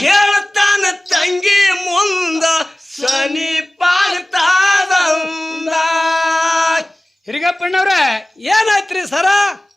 ಹೇಳ್ತಾನ ತಂಗಿ ಮುಂದ ಸನಿ ಸನಿಪಾಗ್ತಾದಂದ ಹಿರಿಗಪ್ಪಣ್ಣವ್ರ ಏನಾಯ್ತ್ರಿ ಸರ?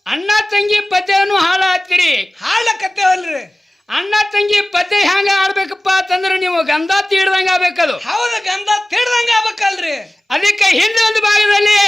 ಅಣ್ಣ ತಂಗಿ ಪದ್ಯವನ್ನು ಹಾಳ ಹತ್ತಿರಿ ಹಾಳಕತ್ತೇವಲ್ರಿ ಅಣ್ಣ ತಂಗಿ ಪದ್ಯ ಹೆಂಗ ಆಡ್ಬೇಕಪ್ಪ ಅಂತಂದ್ರೆ ನೀವು ಗಂಧ ತೀಡ್ದಂಗ ಆಗ್ಬೇಕದು ಹೌದು ಗಂಧ ತೀಡ್ದಂಗ ಆಗ್ಬೇಕಲ್ರಿ. ಅದಕ್ಕೆ ಹಿಂದೆ ಒಂದು ಭಾಗದಲ್ಲಿ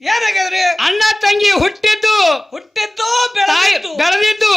ಏನಾಗ್ಯದ್ರಿ? ಅಣ್ಣ ತಂಗಿ ಹುಟ್ಟಿದ್ದು ಹುಟ್ಟಿದ್ದು ಬೆಳೆದಿದ್ದು.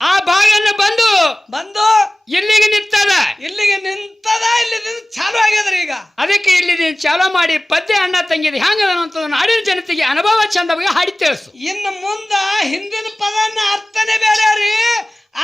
ಆ ಬಾಯನ್ನು ಬಂದು ಬಂದು ಇಲ್ಲಿಗೆ ನಿಂತದ. ಇಲ್ಲಿಗೆ ನಿಂತದ ಇಲ್ಲಿ ನಿಂತ್ ಚಾಲು ಆಗ್ಯದ್ರಿ ಈಗ. ಅದಕ್ಕೆ ಇಲ್ಲಿ ನೀನು ಚಾಲೂ ಮಾಡಿ ಪದ್ಯ ಅಣ್ಣ ತಂಗಿದೆ. ಅಂತ ನಾಡಿನ ಜನತೆಗೆ ಅನುಭವ ಚಂದವಾಗಿ ಹಾಡಿ ತಿಳಿಸು. ಇನ್ನು ಮುಂದ ಹಿಂದಿನ ಪದನ ಅರ್ಥನೇ ಬೇರೆ ರೀ.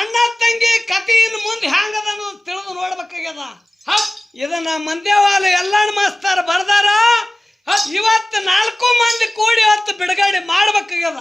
ಅಣ್ಣ ತಂಗಿ ಕತಿ ಇನ್ನು ಮುಂದೆ ಹ್ಯಾಂಗದ ತಿಳಿದು ನೋಡ್ಬೇಕಾಗ್ಯದ. ಇದನ್ನ ಮಂದ್ಯವಾಲ ಎಲ್ಲಾಣ ಮಾಸ್ತಾರ ಬರ್ದಾರ. ಹ ಇವತ್ತು ನಾಲ್ಕು ಮಂದಿ ಕೂಡಿ ಇವತ್ತು ಬಿಡುಗಡೆ ಮಾಡ್ಬೇಕಾಗ್ಯದ.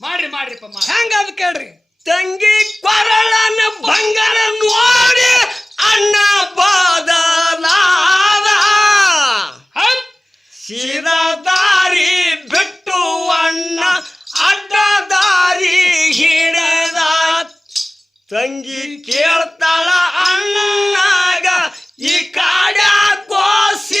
ಮಾಡ್ರಿ ಮಾಡ್ರಿಪ್ಪ ಮಾಡ್ರಿ. ಹೆಂಗ ಅದ್ ಕೇಳ್ರಿ? ತಂಗಿ ಕೊರಳನ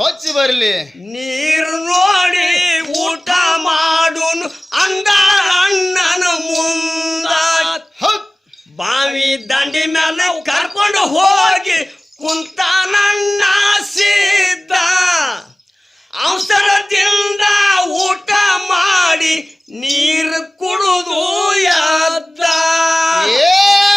ಸ್ವಚ್ಛ ಬರಲಿ. ನೀರು ನೋಡಿ ಊಟ ಮಾಡುನು ಅಂದ ಅಣ್ಣನ ಮುಂದ. ಬಾವಿ ದಂಡಿ ಮೇಲೆ ಕರ್ಕೊಂಡು ಹೋಗಿ ಕುಂತಾನಣ್ಣ ಸಿದ್ದ ಅವಸರದಿಂದ ಊಟ ಮಾಡಿ ನೀರು ಕುಡುದು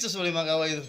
ನೀಚ ಸುಳಿ ಮಗವ ಇದು.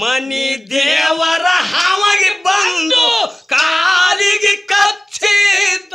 ಮನಿ ದೇವರ ಹಾವಾಗಿ ಬಂದು ಕಾಲಿಗೆ ಕಚ್ಚಿದ್ದ.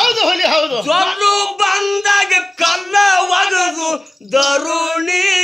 ಹೌದು ಹೊಲಿ ಹೌದು. ಜೊಲ್ಲು ಬಂದಾಗ ಕಲ್ಲ ಒಗದು ದರುಣಿಗೆ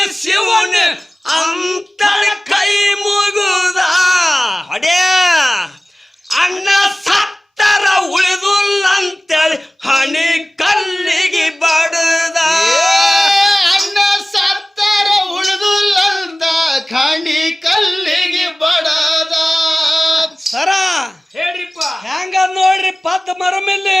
ಹೇಳ್ರಿಪ್ಪ. ಹೆಂಗ ನೋಡ್ರಿ ಪದ್ ಮರಮಿಲ್ಲಿ?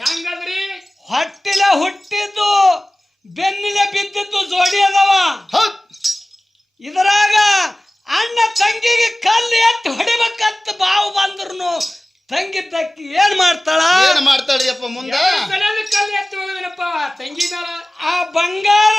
ಹೆಂಗದ್ರಿ ಹೊಟ್ಟಿಲೆ ಹುಟ್ಟಿದ್ದು ಬೆನ್ನಿಲೆ ಬಿದ್ದಿದ್ದು ಜೋಡಿ ಅದಾವ. ಇದರಾಗ ಇದ್ರಾಗ ಅಣ್ಣ ತಂಗಿಗೆ ಕಲ್ಲು ಎತ್ತು ಹೊಡಿಬೇಕಂತ ಬಾವು ಬಂದ್ರು ತಕ್ಕಿ ಏನ್ ಮಾಡ್ತಾಳ? ಏನ್ ಮಾಡ್ತಾಳಿಯಪ್ಪ ಮುಂದೆ? ಕಲ್ಲು ಎತ್ತಿ ಹೋಗಿದನಪ್ಪ ತಂಗಿ ಮೇಲ ಆ ಬಂಗಾರ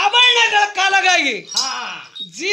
ಆಭರಣಗಳ ಕಾಲಗಾಗಿ ಹಾ.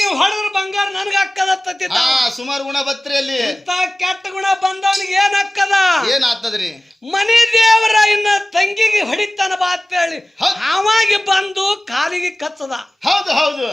ಜೀವ ಹೊಡೆದ್ರ ಬಂಗಾರ ನನಗ ಅಕ್ಕದತ್ತತಿ ಆ ಸುಮಾರು ಗುಣ ಬತ್ರಿ ಅಲ್ಲಿ. ಇಂತ ಕೆಟ್ಟ ಗುಣ ಬಂದವನಿಗೆ ಏನ್ ಹಾಕದ? ಏನ್ ಆಗ್ತದ್ರಿ ಮನಿ ದೇವರ ಇನ್ನ ತಂಗಿಗೆ ಹೊಡಿತಾನ ಬಾ ಅಂತ ಹೇಳಿ ಹಾವಾಗಿ ಬಂದು ಕಾಲಿಗೆ ಕತ್ತದ. ಹೌದು ಹೌದು.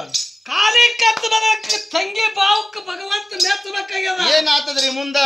ಕಾಲಿಗೆ ಕತ್ತ ತಂಗಿ ಬಾವುಕ ಭಗವಂತ ಮೆಚ್ಚಬೇಕಾಗ್ಯದ. ಏನ್ ಆತದ್ರಿ ಮುಂದ?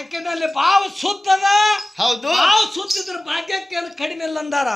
ಆಕೆನಲ್ಲಿ ಬಾವು ಸುತ್ತದ. ಹೌದು. ಬಾವು ಸುತ್ತಿದ್ರ ಭಾಗ್ಯಕ್ಕೆ ಕಡಿಮೆ ಇಲ್ಲ ಅಂದಾರ.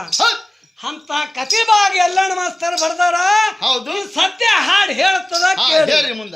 ಅಂತ ಕತಿ ಭಾಗ ಎಲ್ಲಣ್ಣ ಮಾಸ್ತರ್ ಬರ್ದಾರ? ಹೌದು. ಸತ್ಯ ಹಾಡ್ ಹೇಳ್ತದ ಕೇಳಿ. ಮುಂದ.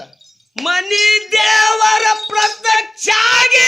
ಮನಿ ದೇವರ ಪ್ರತ್ಯಕ್ಷಾಗಿ ತಂಗಿ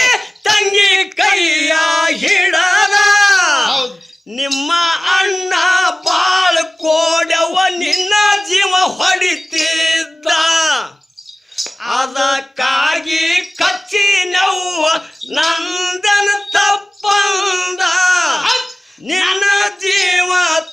ಜೀವ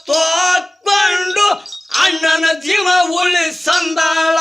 ತೋಕೊಂಡು ಅಣ್ಣನ ಜೀವ ಉಳಿಸಂದಾಳ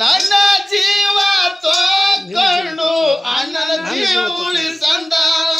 ನನ್ನ ಜೀವ ತೋಕೊಂಡು ಅಣ್ಣನ ಜೀವ ಉಳಿಸಂದಾಳ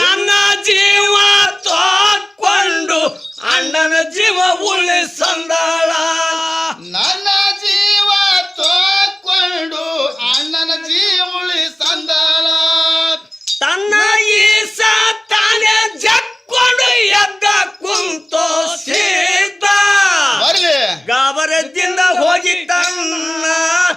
ನನ್ನ ಜೀವ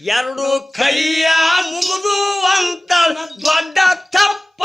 ಎರಡು ಕೈಯ ಮುಗಿದು ಅಂತ ದೊಡ್ಡ ತಪ್ಪ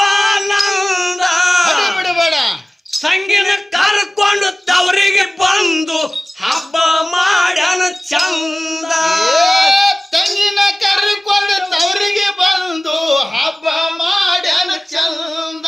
ಬಿಡಬೇಡ ತಂಗಿನ ಕರ್ಕೊಂಡು ತವರಿಗೆ ಬಂದು ಹಬ್ಬ ಮಾಡ್ಯಾನ ಚಂದ. ತಂಗಿನ ಕರ್ಕೊಂಡು ತವರಿಗೆ ಬಂದು ಹಬ್ಬ ಮಾಡ್ಯಾನ ಚಂದ.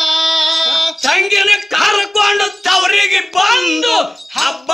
ತಂಗಿನ ಕರ್ಕೊಂಡು ತವರಿಗೆ ಬಂದು ಹಬ್ಬ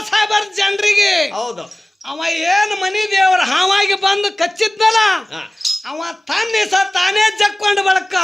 ಶಬ್ದ ಬರ್ತ ಜನರಿಗೆ. ಹೌದು. ಅವ ಏನ್ ಮನಿ ದೇವ್ರ ಹಾವಾಗಿ ಬಂದು ಕಚ್ಚಿದ್ನಲ್ಲ ಹಾ. ಅವ ತನ್ನಿಸ ತಾನೇ ಜಕ್ಕೊಂಡು ಬಳಕ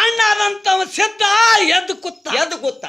ಅಣ್ಣ ಆದಂತವ ಸಿದ್ಧ ಎದ್ದು ಕುತ್ತ ಎದ್ದು ಕುತ್ತ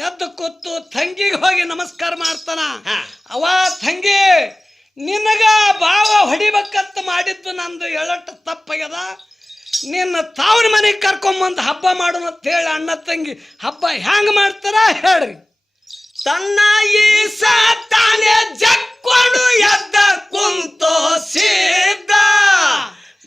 ಎದ್ದು ಕೂತು ತಂಗಿಗೆ ಹೋಗಿ ನಮಸ್ಕಾರ ಮಾಡ್ತಾನ. ಅವ ತಂಗಿ ನಿನಗ ಬಾವ ಹೊಡಿಬೇಕಂತ ಮಾಡಿದ್ದು ನಂದು ಎಳಟ್ಟು ತಪ್ಪಾಗ್ಯದ. ನಿನ್ನ ತಾವ್ರ ಮನೆಗೆ ಕರ್ಕೊಂಬಂದು ಹಬ್ಬ ಮಾಡೋಣ ಅಂತ ಹೇಳಿ ಅಣ್ಣ ತಂಗಿ ಹಬ್ಬ ಹ್ಯಾಂಗ ಮಾಡ್ತಾರ ಹೇಳ್ರಿ. ತನ್ನ ಈಸ ತಾನೇ ಜಕ್ಕೊಂಡು ಎದ್ದ ಕುಂತೋ ಸಿದ್ದ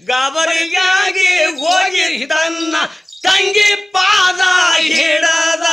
ಗಬರಿಗಾಗಿ ಹೋಗಿ ತನ್ನ ತಂಗಿ ಪಾದ ಹಿಡದ.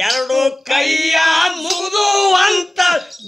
ಎರಡು ಕೈಯ ಮುಗಿದು ಅಂತ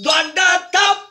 ದೊಡ್ಡ ತಪ್ಪಾನಂದ